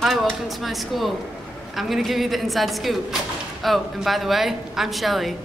Hi, welcome to my school. I'm gonna give you the inside scoop. Oh, and by the way, I'm Shelly.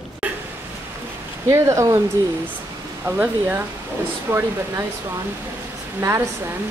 Here are the OMDs. Olivia, the sporty but nice one. Madison.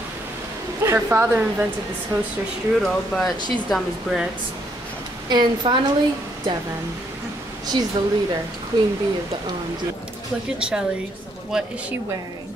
Her father invented this toaster strudel, but she's dumb as bricks. And finally, Devin. She's the leader, queen bee of the OMD. Look at Shelly. What is she wearing?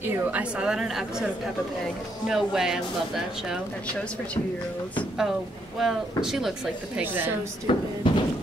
Ew, I saw that on an episode of Peppa Pig. No way, I love that show. That show's for two year olds. Oh, well, she looks like the pig then. So stupid.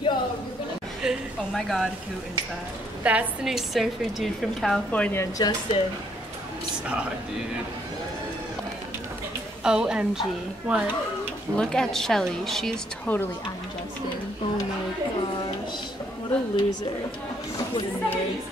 Yo, Oh my god, who is that? That's the new surfer dude from California, Justin. Stop, dude. OMG. What? Look at Shelly. She's totally on Justin. Oh my gosh. What a loser. What a nerd.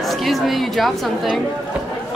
Excuse me, you dropped something.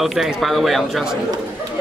Oh, thanks. By the way, I'm Justin.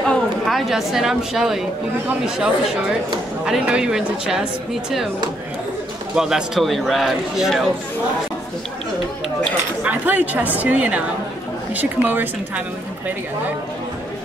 Oh, hi Justin, I'm Shelly. You can call me Shell for short. I didn't know you were into chess. Me too. Well, that's totally rad, Shell. I play chess too, you know. You should come over sometime and we can play together.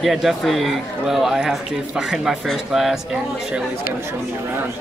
Yeah, definitely. Well, I have to find my first class, and Shirley's gonna show me around.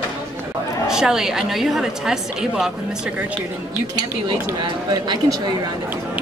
Shelly, I know you have a test A block with Mr. Gertrude and you can't be late to that, but I can show you around if you want.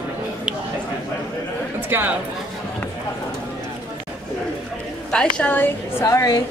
Let's go. Bye, Shelly. Sorry.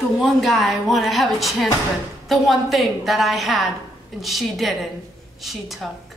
The one guy I want to have a chance with. The one thing that I had and she didn't. She took.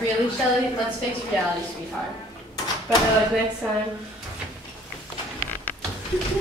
Really, Shelly? Let's face reality, sweetheart. Better luck next time.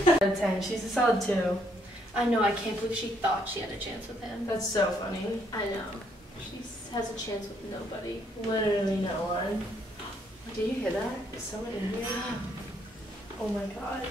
Out of 10. She's a solid 2. I know, I can't believe she thought she had a chance with him. That's so funny. I know. She has a chance with nobody. Literally no one. Did you hear that? Is someone in here? Oh my god.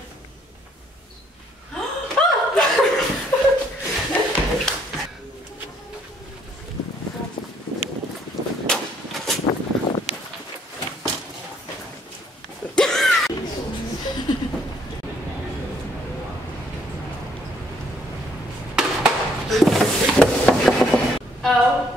oh.